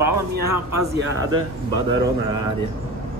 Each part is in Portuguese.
Fala minha rapaziada, Badaró na área.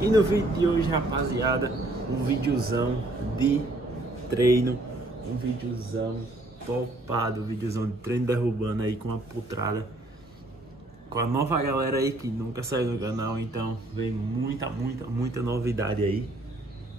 E no vídeo de hoje, rapaziada, um videozão de treino, um videozão topado, um videozão de treino derrubando aí com a putrada. Com a nova galera aí que nunca saiu do canal, então vem muita, muita, muita novidade aí.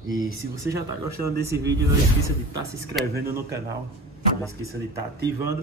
E se você já tá gostando desse vídeo, não esqueça de estar tá se inscrevendo no canal. Não esqueça de estar tá ativando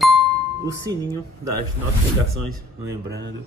o sininho das notificações, lembrando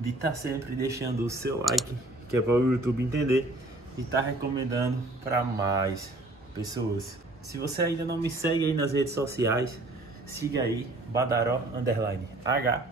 de estar tá sempre deixando o seu like, que é para o YouTube entender e estar tá recomendando para mais pessoas. Se você ainda não me segue aí nas redes sociais, siga aí Badaró underline H.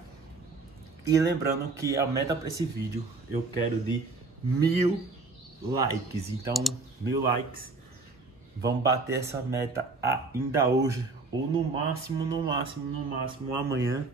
E lembrando que a meta para esse vídeo eu quero de mil likes. Então, mil likes. Vamos bater essa meta ainda hoje. Ou no máximo, no máximo, no máximo amanhã.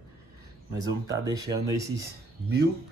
Mas vamos estar tá deixando esses mil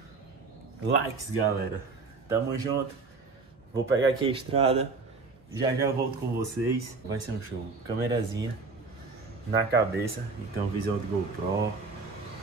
likes, galera. Tamo junto. Vou pegar aqui a estrada. Já já volto com vocês. Vai ser um show. Câmerazinha na cabeça. Então visão de GoPro.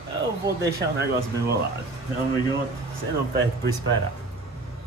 Eu vou deixar o negócio bem bolado. Tamo junto. Você não perde por esperar.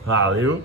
Valeu.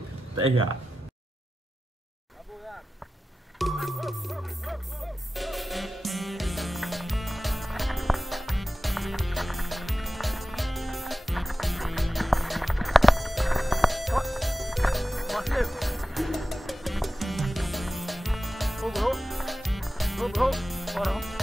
total.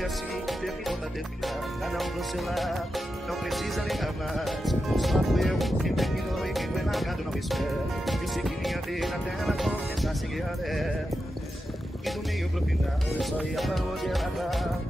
Até já. cada um do lado, não precisa ligar mais. Só fui eu quem terminou e quem foi largado não espera. Sei que minha vida até ela começar a seguir a dela. E do meio pro final eu só ia pra onde ela tava.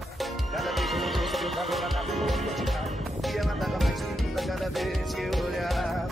Cada vez que eu rosto eu tava lá na rua, E ela tava mais linda cada vez que eu olhava.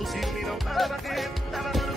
O ciúme não tava quente, tava dando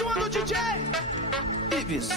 Uma do DJ Ives.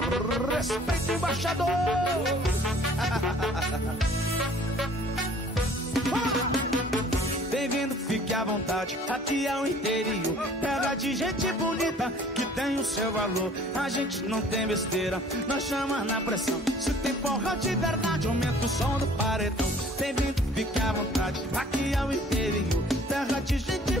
Respeito, embaixador. Bem-vindo, fique à vontade. Aqui é o interior, terra de gente bonita que tem o seu valor. A gente não tem besteira, nós chama na pressão. Se tem porra de verdade, aumenta o som do paredão. Bem-vindo, fique à vontade. Aqui é o interior, terra de gente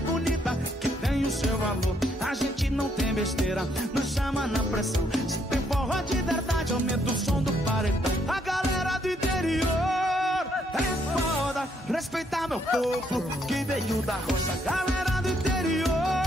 bonita que o seu valor. A gente não tem besteira, nós chama na pressão. Se tem porra de verdade, aumenta o som do paredão. A galera do interior é foda, respeitar meu povo que veio da roça. Galera do interior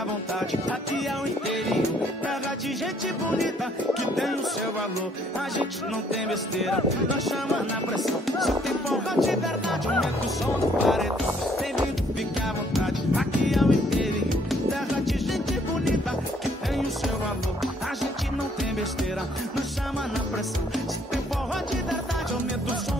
à vontade. Aqui é o interior, terra de gente bonita que tem o seu valor. A gente não tem besteira, nós chama na pressão. Se tem folga de verdade, aumenta o som do paredão. Bem-vindo, fique à vontade. Aqui é o interior, terra de gente bonita que tem o seu valor. A gente não tem besteira, não chama na pressão. Se tem forró de verdade, aumenta o som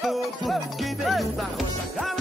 corpo que veio da roça.